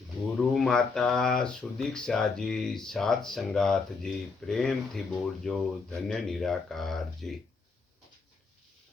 ગુરુ માતા સુદીક્ષાજી, સાત સંગાતજી પ્રેમથી બોલજો, ધન્ય નિરાકારજી.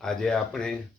આજે આપણે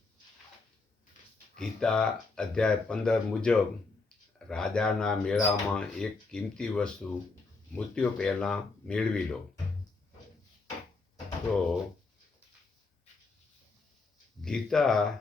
ગીતા અધ્યાય પંદર મુજબ રાજાના મેળામાં એક કિંમતી વસ્તુ મૃત્યુ પહેલાં મેળવી લો. તો ગીતા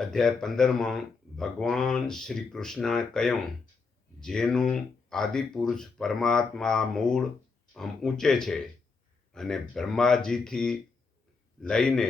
અધ્યાય પંદરમાં ભગવાન શ્રી કૃષ્ણએ કહ્યું, જેનું આદિપુરુષ પરમાત્મા મૂળ આમ ઊંચે છે અને બ્રહ્માજીથી લઈને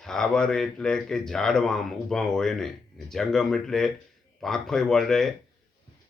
થાવર એટલે કે ઝાડવામાં ઊભા હોય ને જંગમ એટલે પાંખો વડે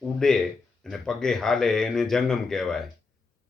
ઉડે અને પગે હાલે એને જંગમ કહેવાય.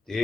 તે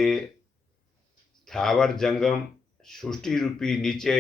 થાવર જંગમ સૃષ્ટિરૂપી નીચે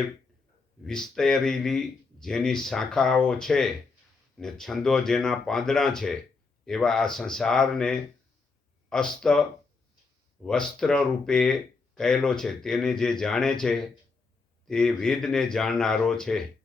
વિસ્તરેલી જેની શાખાઓ છે ને છંદો જેના પાંદડા છે, એવા આ સંસારને અસ્ત વસ્ત્ર રૂપે કહેલો છે. તેને જે જાણે છે, તે વેદને જાણનારો છે.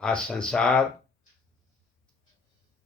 આ સંસાર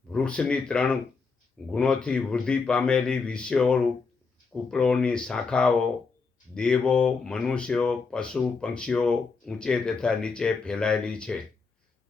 વૃક્ષની ત્રણ ગુણોથી વૃદ્ધિ પામેલી વિષયો કૂપળોની શાખાઓ દેવો, મનુષ્યો, પશુ, પક્ષીઓ ઊંચે તથા નીચે ફેલાયેલી છે.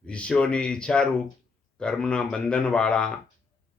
વિષયોની ઈચ્છારૂપ કર્મના બંધનવાળા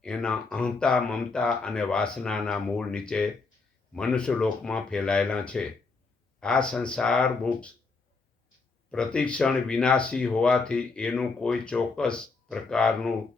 એના અહંતા, મમતા અને વાસનાના મૂળ નીચે મનુષ્યલોકમાં ફેલાયેલા છે. આ સંસાર વૃક્ષ પ્રતિક્ષણ વિનાશી હોવાથી એનું કોઈ ચોક્કસ પ્રકારનું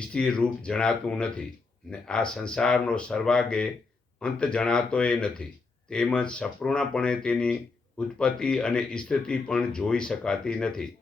સ્થિર રૂપ જણાતું નથી ને આ સંસારનો સર્વાગે અંત જણાતો એ નથી. તેમજ સંપૂર્ણપણે તેની ઉત્પત્તિ અને સ્થિતિ પણ જોઈ શકાતી નથી.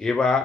એવા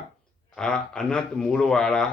આ અનંત મૂળવાળા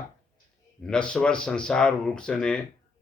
નશ્વર સંસાર વૃક્ષને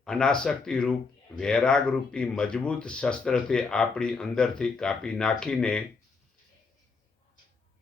અનાસક્તિરૂપ વૈરાગરૂપી મજબૂત શસ્ત્રથી આપણી અંદરથી કાપી નાખીને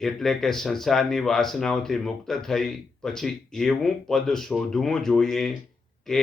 એટલે કે સંસારની વાસનાઓથી મુક્ત થઈ પછી એવું પદ શોધવું જોઈએ કે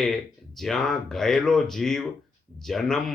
જ્યાં ગયેલો જીવ જન્મ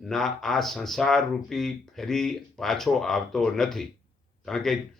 મરણના આ સંસાર રૂપી ફરી પાછો આવતો નથી. કારણ કે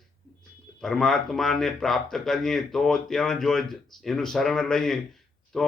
પરમાત્માને પ્રાપ્ત કરીએ તો ત્યાં જો એનું શરણ લઈએ, તો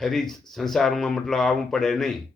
ફરી સંસારમાં મતલબ આવવું પડે નહીં.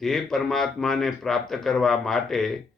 તે પરમાત્માને પ્રાપ્ત કરવા માટે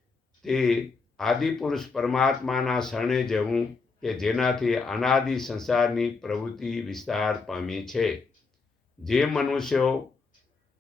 તે આદિપુરુષ પરમાત્માના શરણે જવું કે જેનાથી અનાદિ સંસારની પ્રવૃત્તિ વિસ્તાર પામી છે. જે મનુષ્યો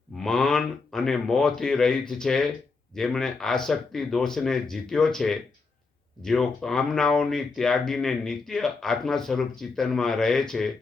મન અને મોહથી રહિત છે, જેમણે આસક્તિ દોષને જીત્યો છે, જેઓ કામનાઓની ત્યાગીને નિત્ય આત્મા સ્વરૂપ ચિંતનમાં રહે છે,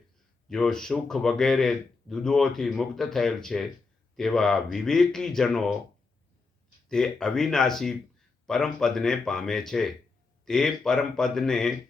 જેઓ સુખ વગેરે દુદોથી મુક્ત થયેલ છે, તેવા વિવેકીજનો તે અવિનાશી પરમપદને પામે છે. તે પરમપદને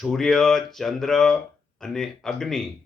સૂર્ય, ચંદ્ર અને અગ્નિ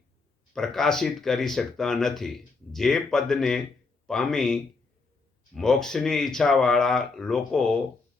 પ્રકાશિત કરી શકતા નથી. જે પદને પામી મોક્ષની ઈચ્છાવાળા લોકો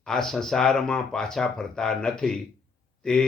આ સંસારમાં પાછા ફરતા નથી, તે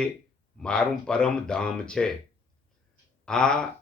મારું પરમ ધામ છે. આ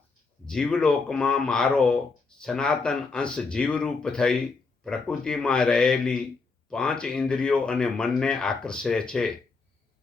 જીવલોકમાં મારો સનાતન અંશ જીવરૂપ થઈ પ્રકૃતિમાં રહેલી પાંચ ઇન્દ્રિયો અને મનને આકર્ષે છે.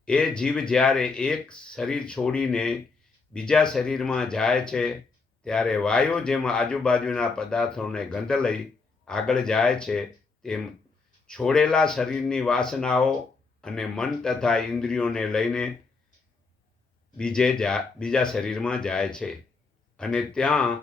એ જીવ જ્યારે એક શરીર છોડીને બીજા શરીરમાં જાય છે ત્યારે વાયુ જેમ આજુબાજુના પદાર્થોને ગંધ લઈ આગળ જાય છે, તેમ છોડેલા શરીરની વાસનાઓ અને મન તથા ઇન્દ્રિયોને લઈને બીજે જા, બીજા શરીરમાં જાય છે. અને ત્યાં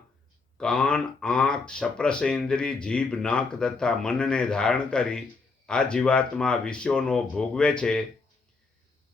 કાન, આંખ સપ્રસ ઇન્દ્રિય જીભ, નાક તથા મનને ધારણ કરી આ જીવાત્મા વિષયોનો ભોગવે છે.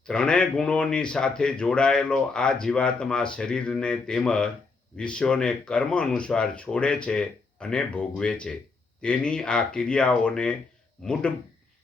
ત્રણેય ગુણોની સાથે જોડાયેલો આ જીવાત્મા શરીરને તેમજ વિષયોને કર્મ અનુસાર છોડે છે અને ભોગવે છે. તેની આ ક્રિયાઓને મૂઢ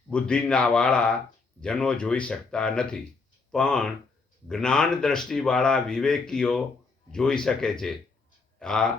બુદ્ધિના વાળા જનો જોઈ શકતા નથી. પણ જ્ઞાન દ્રષ્ટિવાળા વિવેકીઓ જોઈ શકે છે. આ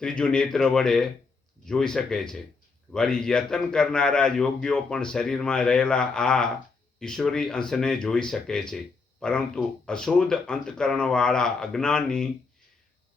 ત્રીજું નેત્ર વડે જોઈ શકે છે. વળી યતન કરનારા યોગીઓ પણ શરીરમાં રહેલા આ ઈશ્વરી અંશને જોઈ શકે છે. પરંતુ અશુદ્ધ અંતકરણવાળા અજ્ઞાની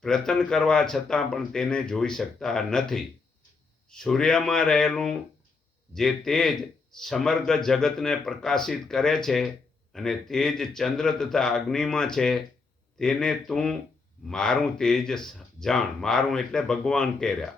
પ્રયત્ન કરવા છતાં પણ તેને જોઈ શકતા નથી. સૂર્યમાં રહેલું જે તેજ સમગ્ર જગતને પ્રકાશિત કરે છે અને તેજ ચંદ્ર તથા અગ્નિમાં છે, તેને તું મારું તેજ જાણ, મારું એટલે ભગવાન કહેર્યા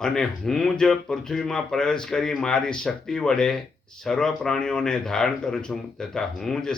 અને હું જ પૃથ્વીમાં પ્રવેશ કરી મારી શક્તિ વડે સર્વ પ્રાણીઓને ધારણ કરું છું તથા હું જ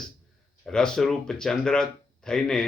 રસરૂપ ચંદ્ર થઈને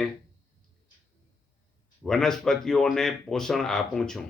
વનસ્પતિઓને પોષણ આપું છું.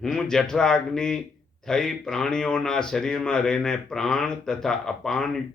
હું જઠરાગ્નિ થઈ પ્રાણીઓના શરીરમાં રહીને પ્રાણ તથા અપાન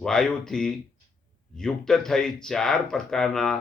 વાયુથી યુક્ત થઈ ચાર પ્રકારના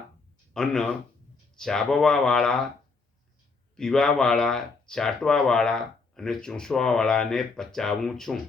અન્ન ચાબવાવાળા, પીવાવાળા, ચાટવાવાળા અને ચૂસવાવાળાને પચાવું છું.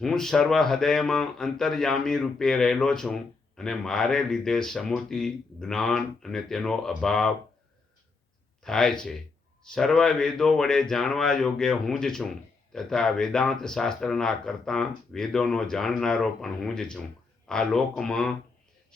હું સર્વ હૃદયમાં અંતર્યામી રૂપે રહેલો છું અને મારે લીધે સમૃતિ, જ્ઞાન અને તેનો અભાવ થાય છે. સર્વ વેદો વડે જાણવા યોગ્ય હું જ છું, તથા વેદાંત શાસ્ત્રના કરતા વેદોનો જાણનારો પણ હું જ છું. આ લોકમાં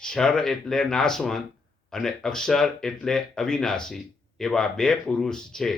શર એટલે નાશવંત અને અક્ષર એટલે અવિનાશી એવા બે પુરુષ છે.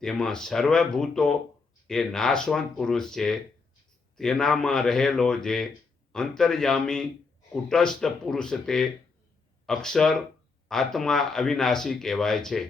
તેમાં સર્વભૂતો એ નાશવંત પુરુષ છે. તેનામાં રહેલો જે અંતર્યામી કુટસ્થ પુરુષ તે અક્ષર આત્મા અવિનાશી કહેવાય છે.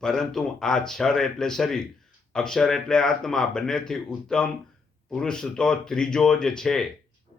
પરંતુ આ ક્ષર એટલે શરીર, અક્ષર એટલે આત્મા, બંનેથી ઉત્તમ પુરુષ તો ત્રીજો જ છે.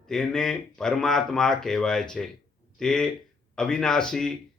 તેને પરમાત્મા કહેવાય છે. તે અવિનાશી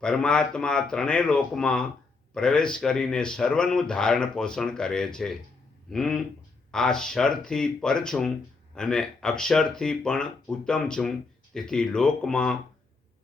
પરમાત્મા ત્રણેય લોકમાં પ્રવેશ કરીને સર્વનું ધારણ પોષણ કરે છે. હું આ ક્ષરથી પર છું અને અક્ષરથી પણ ઉત્તમ છું. તેથી લોકમાં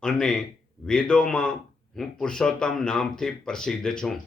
અને વેદોમાં હું પુરુષોત્તમ નામથી પ્રસિદ્ધ છું.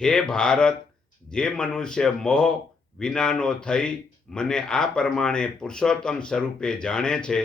હે ભારત, જે મનુષ્ય મોહ વિનાનો થઈ મને આ પ્રમાણે પુરુષોત્તમ સ્વરૂપે જાણે છે,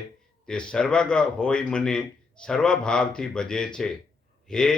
તે સર્વગ હોય મને સર્વભાવથી ભજે છે. હે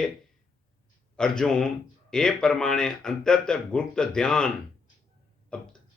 અર્જુન, એ પ્રમાણે અંતત ગુપ્ત ધ્યાન,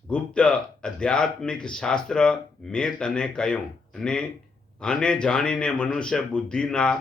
ગુપ્ત આધ્યાત્મિક શાસ્ત્ર મેં તને કહ્યું અને આને જાણીને મનુષ્ય બુદ્ધિના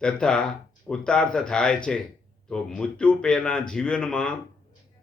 તથા ઉતાર્થ થાય છે. તો મૃત્યુ પહેલાં જીવનમાં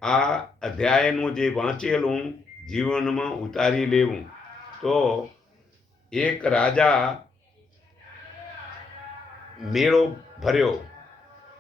આ અધ્યાયનું જે વાંચેલું જીવનમાં ઉતારી લેવું. તો એક રાજા મેળો ભર્યો.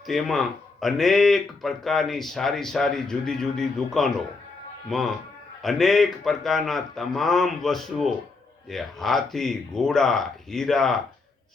તેમાં અનેક પ્રકારની સારી સારી જુદી જુદી દુકાનોમાં અનેક પ્રકારના તમામ વસ્તુઓ, જે હાથી, ઘોડા, હીરા,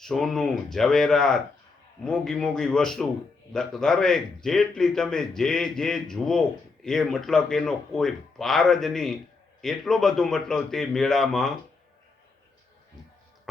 સોનું, ઝવેરાત મોંઘી મોંઘી વસ્તુ. દરેક જેટલી તમે જે જે જુઓ, એ મતલબ એનો કોઈ પાર જ નહીં. એટલો બધો મતલબ તે મેળામાં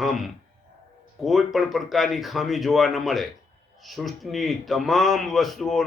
આમ કોઈ પણ પ્રકારની ખામી જોવા ન મળે. સૃષ્ટિની તમામ વસ્તુઓ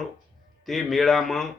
તે મેળામાં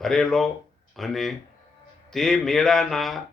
ભરેલો અને તે મેળાના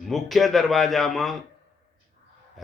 મુખ્ય દરવાજામાં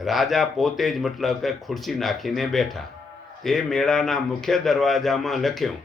રાજા પોતે જ મતલબ કે ખુરશી નાખીને બેઠા. તે મેળાના મુખ્ય દરવાજામાં લખ્યું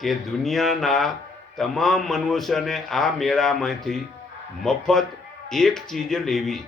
કે દુનિયાના તમામ મનુષ્યને આ મેળામાંથી મફત એક ચીજ લેવી.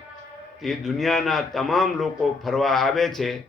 તે દુનિયાના તમામ લોકો ફરવા આવે છે,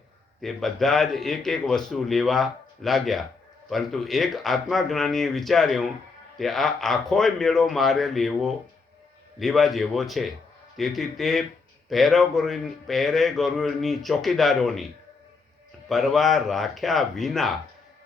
તે બધા જ એક એક વસ્તુ લેવા લાગ્યા. પરંતુ એક આત્માજ્ઞાનીએ વિચાર્યું કે આ આખોય મેળો મારે લેવો, લેવા જેવો છે. તેથી તે પેરેગોરી પેરેગોરીની ચોકીદારોની પરવા રાખ્યા વિના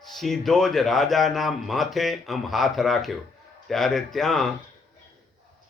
સીધો જ રાજાના માથે આમ હાથ રાખ્યો. ત્યારે ત્યાં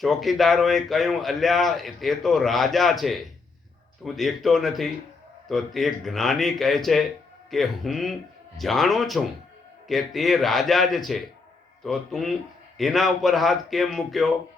ચોકીદારોએ કહ્યું, અલ્યા તે તો રાજા છે, તું દેખતો નથી. તો તે જ્ઞાની કહે છે કે, હું જાણું છું કે તે રાજા જ છે, તો તું એના ઉપર હાથ કેમ મૂક્યો?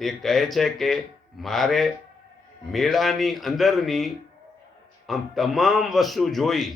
તે કહે છે કે, મારે મેળાની અંદરની આમ તમામ વસ્તુ જોઈ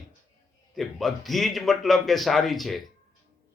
તે બધી જ મતલબ કે સારી છે.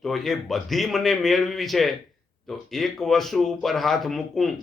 તો એ બધી મને મેળવી છે, તો એક વસ્તુ ઉપર હાથ મૂકું,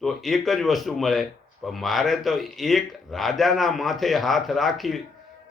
તો એક જ વસ્તુ મળે. પણ મારે તો એક રાજાના માથે હાથ રાખી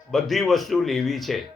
બધી વસ્તુ લેવી છે.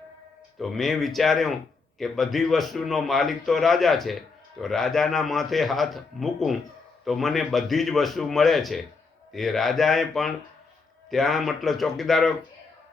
તો મેં વિચાર્યું કે બધી વસ્તુનો માલિક તો રાજા છે. તો રાજાના માથે હાથ મૂકું, તો મને બધી જ વસ્તુ મળે છે. તે રાજાએ પણ ત્યાં મતલબ ચોકીદારો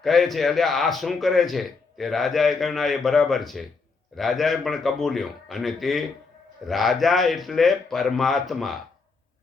કહે છે એટલે આ શું કરે છે? તે રાજાએ કહ્યું, ના, એ બરાબર છે. રાજાએ પણ કબૂલ્યું અને તે રાજા એટલે પરમાત્મા.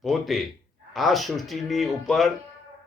પોતે આ સૃષ્ટિની ઉપર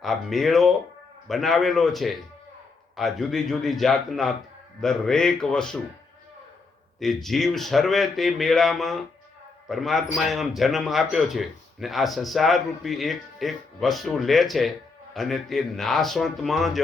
આ મેળો બનાવેલો છે. આ જુદી જુદી જાતના દરેક વસ્તુ. તે જીવ સર્વે તે મેળામાં પરમાત્માએ આમ જન્મ આપ્યો છે ને આ સંસાર રૂપી એક એક વસ્તુ લે છે અને તે નાશવંતમાં જ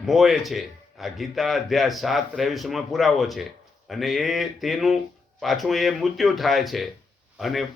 મોએ છે. આ ગીતા અધ્યાય સાત ત્રેવીસમાં પુરાવો છે. અને એ તેનું પાછું એ મૃત્યુ થાય છે. અને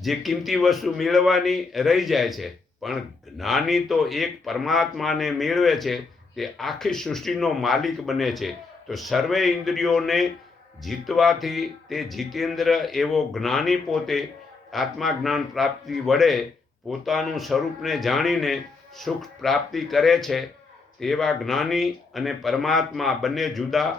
જે કિંમતી વસ્તુ મેળવવાની રહી જાય છે. પણ જ્ઞાની તો એક પરમાત્માને મેળવે છે તે આખી સૃષ્ટિનો માલિક બને છે. તો સર્વે ઇન્દ્રિયોને જીતવાથી તે જીતેન્દ્ર એવો જ્ઞાની પોતે આત્મા જ્ઞાન પ્રાપ્તિ વડે પોતાનું સ્વરૂપને જાણીને સુખ પ્રાપ્તિ કરે છે. તેવા જ્ઞાની અને પરમાત્મા બંને જુદા,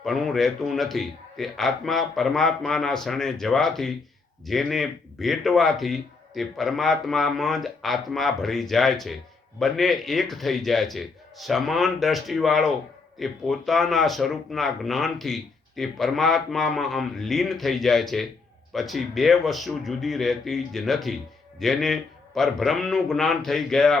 પણ રહેતું નથી. તે આત્મા પરમાત્માના શરણે જવાથી, જેને ભેટવાથી, તે પરમાત્મામાં જ આત્મા ભળી જાય છે. બંને એક થઈ જાય છે. સમાન દ્રષ્ટિવાળો તે પોતાના સ્વરૂપના જ્ઞાનથી, તે પરમાત્મામાં આમ લીન થઈ જાય છે. પછી બે વસ્તુ જુદી રહેતી જ નથી. જેને પરબ્રહ્મનું જ્ઞાન થઈ ગયા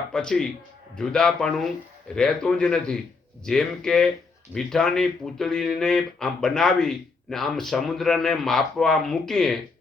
પછી જુદાપણું રહેતું જ નથી. જેમ કે મીઠાની પૂતળીને આમ બનાવી ને આમ સમુદ્રને માપવા મૂકીએ,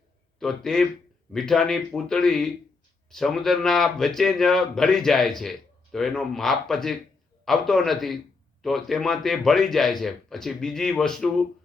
તો તે મીઠાની પૂતળી સમુદ્રના વચ્ચે જ ભળી જાય છે. તો એનો માપ પછી આવતો નથી, તો તેમાં તે ભળી જાય છે. પછી બીજી વસ્તુ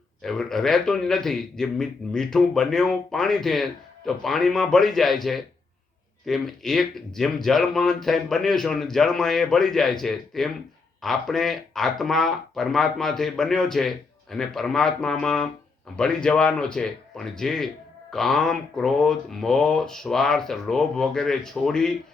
રહેતું જ નથી. જે મીઠું બન્યું પાણીથી, તો પાણીમાં ભળી જાય છે. તેમ એક જેમ જળમાં થઈ બન્યો છો ને જળમાં એ ભળી જાય છે, તેમ આપણે આત્મા પરમાત્માથી બન્યો છે અને પરમાત્મામાં ભળી જવાનો છે. પણ જે કામ, ક્રોધ, મોહ, સ્વાર્થ, લોભ વગેરે છોડી,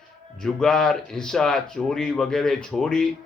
જુગાર, હિંસા, ચોરી વગેરે છોડી,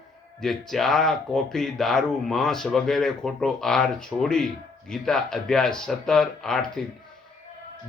જે ચા, કોફી, દારૂ, માંસ વગેરે ખોટો આહાર છોડી, ગીતા અધ્યાય સત્તર, આઠથી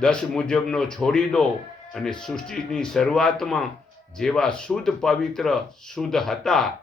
દસ મુજબનો છોડી દો અને સૃષ્ટિની શરૂઆતમાં જેવા શુદ્ધ પવિત્ર, શુદ્ધ હતા,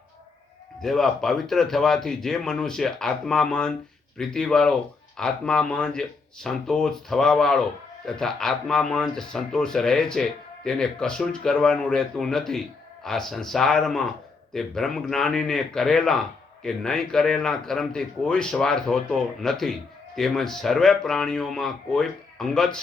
જેવા પવિત્ર થવાથી જે મનુષ્ય આત્મા જ પ્રીતિવાળો આત્મામાં જ સંતોષ થવાવાળો તથા આત્મામાં જ સંતોષ રહે છે, તેને કશું જ કરવાનું રહેતું નથી. આ સંસારમાં તે બ્રહ્મજ્ઞાનીને કરેલા કે નહીં કરેલા કર્મથી કોઈ સ્વાર્થ હોતો નથી. તેમજ સર્વે પ્રાણીઓમાં કોઈ અંગત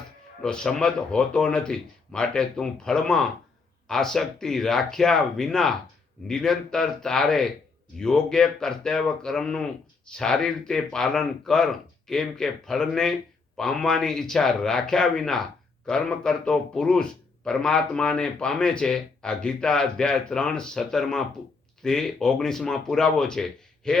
સ્વાર્થનો સંમત હોતો નથી. માટે તું ફળમાં આસક્તિ રાખ્યા વિના નિરંતર તારે યોગ્ય કર્તવ્ય કર્મનું સારી રીતે પાલન કર. કેમ કે ફળને પામવાની ઈચ્છા રાખ્યા વિના કર્મ કરતો પુરુષ પરમાત્માને પામે છે. આ ગીતા અધ્યાય ત્રણ, સત્તરમાં તે ઓગણીસમાં પુરાવો છે. હે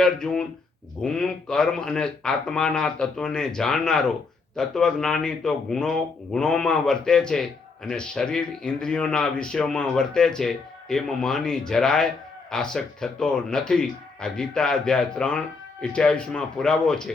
અર્જુન, ગુણ, કર્મ અને આત્માના તત્વને જાણનારો તત્વજ્ઞાની તો ગુણો, ગુણોમાં વર્તે છે અને શરીર ઇન્દ્રિયોના વિષયોમાં વર્તે છે એમ માની જરાય આસક્ત થતો નથી. આ ગીતા અધ્યાય ત્રણ અઠ્યાવીસમાં પુરાવો છે,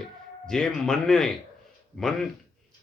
જે મનને, મન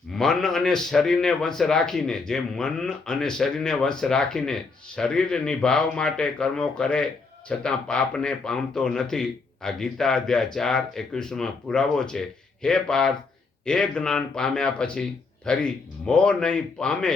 મન અને શરીરને વંશ રાખીને, જે મન અને શરીરને વંશ રાખીને શરીર નિભાવ માટે કર્મો કરે છતાં પાપને પામતો નથી. આ ગીતા અધ્યાય ચાર, એકવીસમાં પુરાવો છે, હે પાર્થ એ જ્ઞાન પામ્યા પછી ફરી મોહ નહીં પામે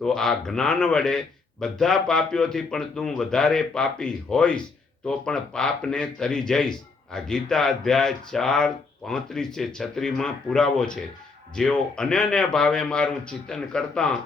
તો આ જ્ઞાન વડે બધા પાપીઓથી પણ તું વધારે પાપી હોઈશ, તો પણ પાપને તરી જઈશ. આ ગીતા અધ્યાય ચાર, પાંત્રીસ છે છત્રીમાં પુરાવો છે. જેઓ અન્યને ભાવે મારું ચિંતન કરતા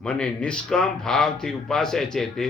મને નિષ્કામ ભાવથી ઉપાસે છે તે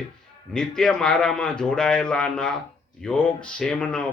નિત્ય મારામાં જોડાયેલાના યોગ, ક્ષેમનો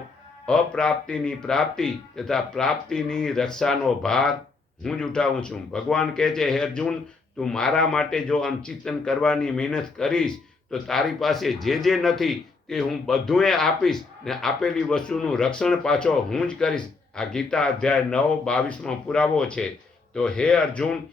અપ્રાપ્તિની પ્રાપ્તિ તથા પ્રાપ્તિની રક્ષાનો ભાર હું જ ઉઠાવું છું. ભગવાન કહે છે, હે અર્જુન, તું મારા માટે જો આમ ચિંતન કરવાની મહેનત કરીશ, તો તારી પાસે જે જે નથી તે હું બધું આપીશ ને આપેલી વસ્તુનું રક્ષણ પાછો હું જ કરીશ. આ ગીતા અધ્યાય નવ, બાવીસમાં પુરાવો છે. તો હે અર્જુન,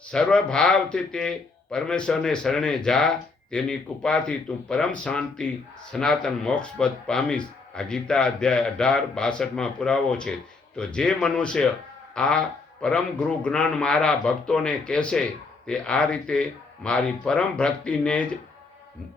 સર્વભાવથી તે પરમેશ્વરને શરણે જા, તેની કૃપાથી તું પરમ શાંતિ, સનાતન મોક્ષપદ પામીશ. આ ગીતા અધ્યાય અઢાર બાસઠમાં પુરાવો છે, તો જે મનુષ્ય આ પરમ ગુરુ જ્ઞાન મારા ભક્તોને કહેશે, તે આ રીતે મારી પરમ ભક્તિને જ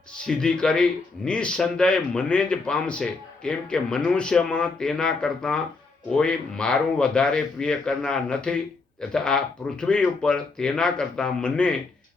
સીધી કરી, નિસંદેહ મને જ પામશે. કેમ કે મનુષ્યમાં તેના કરતાં કોઈ મારું વધારે પ્રિય કરનાર નથી, તથા આ પૃથ્વી ઉપર તેના કરતાં મને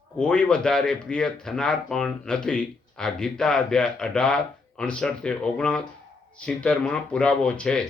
કોઈ વધારે પ્રિય થનાર પણ નથી. આ ગીતા અધ્યાય અઢાર, અડસઠ તે ઓગણ સિત્તેરમાં પુરાવો છે.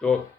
તો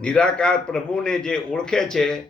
નિરાકાર પ્રભુને જે ઓળખે છે,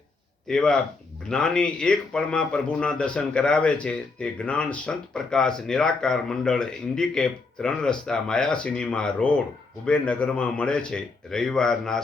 તેવા જ્ઞાની એક પળમાં પ્રભુના દર્શન કરાવે છે. તે જ્ઞાન સંત પ્રકાશ નિરાકાર મંડળ ઇન્ડિકેપ ત્રણ રસ્તા માયા સિનેમા રોડ કુબેરનગરમાં મળે છે. રવિવારના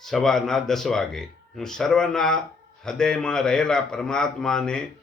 સવારના દસ વાગે. હું સર્વના હૃદયમાં રહેલા પરમાત્માને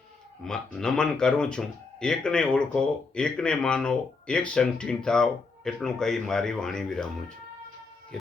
નમન કરું છું. એકને ઓળખો એકને માનો એક સંગઠિત થાવ એટલું કહી મારી વાણી વિરામું છું.